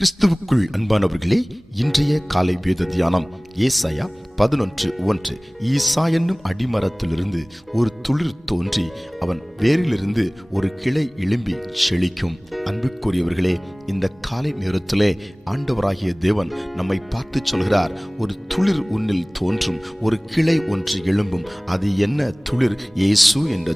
கிறிஸ்துவுக்குள் அன்பானவர்களே இன்றைய காலை வேத தியானம் ஏசாயா பதினொன்று ஒன்று. ஈசா என்னும் அடிமரத்திலிருந்து ஒரு துளிர் தோன்றி அவன் வேரிலிருந்து ஒரு கிளை எழும்பி செழிக்கும். அன்புக்குரியவர்களே இந்த காலை நேரத்திலே ஆண்டவராகிய தேவன் நம்மை பார்த்து சொல்கிறார் ஒரு துளிர் உன்னில் தோன்றும் ஒரு கிளை ஒன்று எழும்பும். அது என்ன துளிர்? இயேசு என்ற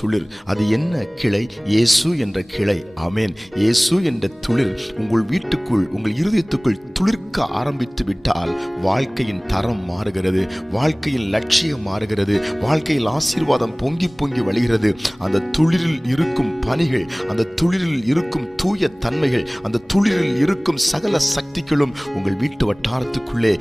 துளிர். அது என்ன கிளை? இயேசு என்ற கிளை. ஆமேன். இயேசு என்ற துளிர் உங்கள் வீட்டுக்குள் உங்கள் இருதயத்துக்குள் துளிர்க்க ஆரம்பித்து விட்டால் வாழ்க்கையின் தரம் மாறுகிறது. வாழ்க்கையில் லட்சியம் மாறுகிறது வாழ்க்கையில் ஆசீர்வாதம் பொங்கி பொங்கி வழிகிறது. அந்த துளிரில் இருக்கும் பணிகள் அந்த துளிரில் இருக்கும் தூய தன்மைகள் அந்த துளிரில் இருக்கும் சகல சக்திகளும் உங்கள் வீட்டு வட்டாரத்துக்குள்ளே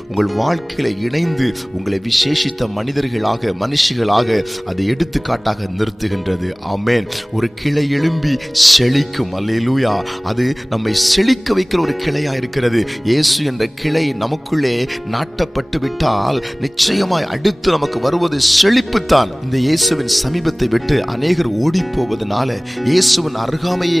உங்கள் வாழ்க்கையில இணைந்து உங்களை விசேஷித்த மனிதர்களாக மனுஷிகளாக அதை எடுத்துக்காட்டாக நிறுத்துகின்றது. ஆமேன். ஒரு கிளை எழும்பி செழிக்கும். அல்லேலூயா. அது நம்மை செழிக்க வைக்கிற ஒரு கிளையா இருக்கிறது. இயேசு என்ற கிளை நமக்குள்ளே நாட்டப்பட்டு விட்டால் நிச்சயமாய் அடுத்து நமக்கு வருவது செழிப்புத்தான். இந்த இயேசுவின் சமீபத்தை விட்டு அநேகர் ஓடி போவதனால இயேசுவின் அருகாமையை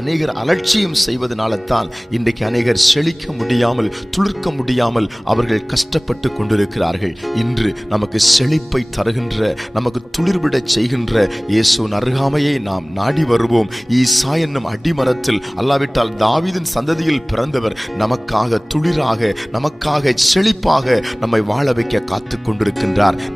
அநேகர் அலட்சியம் செய்வதனால தான் இன்றைக்கு அநேகர் செழிக்க முடியாமல் துளிர்க்க முடியாமல் அவர்கள் கஷ்டப்பட்டு கொண்டிருக்கிறார்கள். இன்று நமக்கு செழிப்பை தருகின்ற நமக்கு துளிர்விட செய்கின்ற இயேசுவின் அருகாமையை நாம் நாடி வருவோம். ஈசா என்னும் அடிமரத்தில் அல்லாவிட்டால் தாவிதின் சந்ததியில் பிறந்தவர் நமக்காக துளிராக நமக்காக செழிப்பாக நம்மை வாழ வைக்க காத்து கொண்டிருக்கின்றார்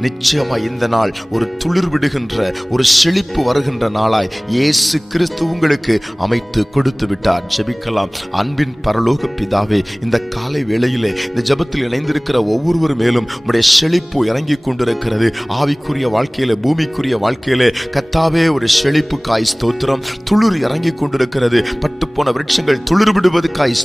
நிச்சயமாய் இந்த நாள் ஒரு துளிர் விடுகின்ற ஒரு செழிப்பு வருகின்ற நாளாய் இயேசு கிறிஸ்து உங்களுக்கு அமைத்து கொடுத்து விட்டார். ஜெபிக்கலாம். அன்பின் பரலோக பிதாவே இந்த காலை வேளையிலே இந்த ஜபத்தில் இணைந்திருக்கிற ஒவ்வொருவர் மேலும் உடைய செழிப்பு இறங்கி கொண்டிருக்கிறது. ஆவிக்குரிய வாழ்க்கையில பூமிக்குரிய வாழ்க்கையிலே கத்தாவே ஒரு செழிப்பு காய் ஸ்தோத்திரம். துளிர் இறங்கி கொண்டிருக்கிறது. பட்டு போன விருட்சங்கள் துளிர் விடுவதுக்காய்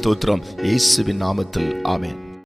ஸ்தோத்திரம். இயேசுவின் நாமத்தில். ஆமேன்.